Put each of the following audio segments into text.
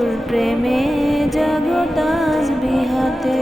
প্রভুর প্রেমে জগতাজ বিহাতে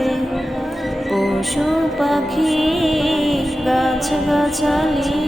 পশু পাখি গাছ গাছালি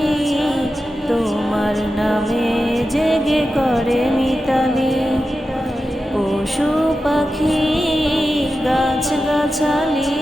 তোমার নামে জেগে করে মিতালি। পশু পাখি গাছ গাছালি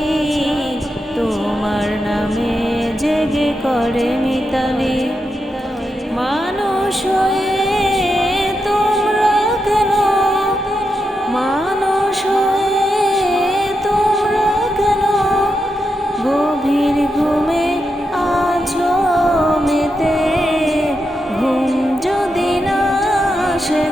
তোমার নামে জেগে করে মিতালি। মানুষ হয়ে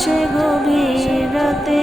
আসে গভীর রাতে।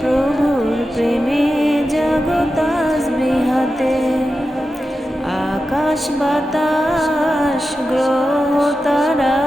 প্রভুর প্রেমে জগতাজ বিহাতে। আকাশ বাতাস, গ্রহ তারা,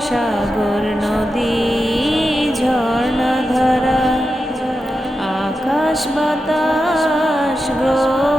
সাগর, নদী ঝর্ণা ধারা আকাশ বাতাস, গ্রহ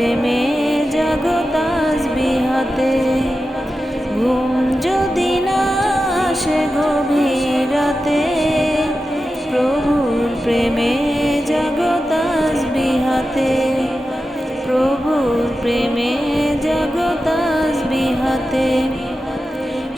প্রেমে জগতাজ বিহাতে ঘুম যদি না আসে গভীর রাতে, প্রভুর প্রেমে জগতাজ বিহাতে প্রভুর প্রেমে জগতাজ বিহাতে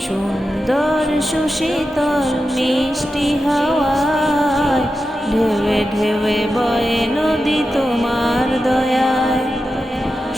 সুন্দর সুশীতল মিষ্টি হাওয়ায়, ঢেউয়ে ঢেউয়ে বয়ে নদী তোমার দয়ায়।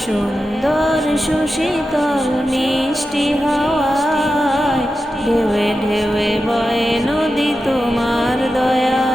সুন্দর সুশীতল মিষ্টি হওয়ায় ঢেউয়ে ঢেউয়ে বয় নদী তোমার দয়ায়।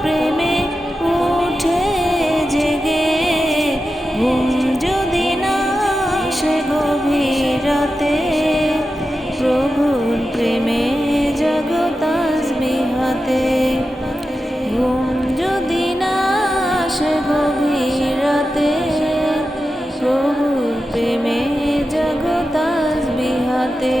বিহাতে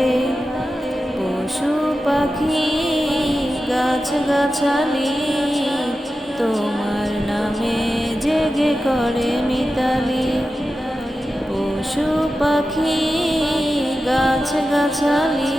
পশু পাখি গাছ গাছালি তোমার নামে জেগে করে মিতালি। পশু পাখি গাছ গাছালি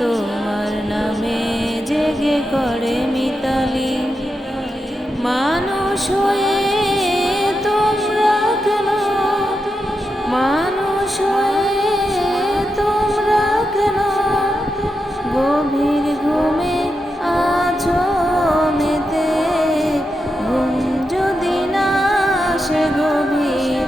তোমার নামে জেগে করে মিতালি। মানুষ হয়ে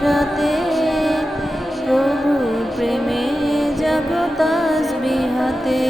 রাতে প্রভুর প্রেমে জগতাজ বিহাতে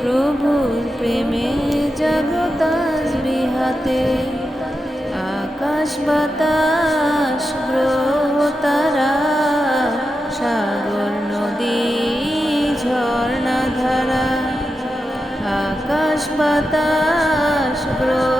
প্রভুর প্রেমে জগতাজ বিহাতে আকাশ বাতাস, গ্রহ, তারা, সাগর, নদী, ঝর্ণা, ধারা। আকাশ বাতাস, গ্রহ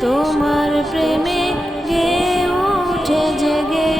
তোমার প্রেমে গে উঠে জেগে?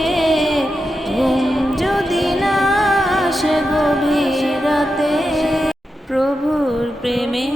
ঘুম যদি না আসে প্রভুর প্রেমে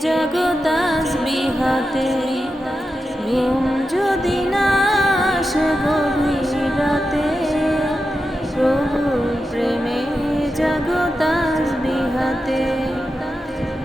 জগতাস বিহাতে। ঘুম যদি না আসে প্রভুর প্রেমে জগতাস বিহাতে।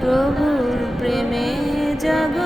প্রভুর প্রেমে জগৎ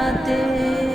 day.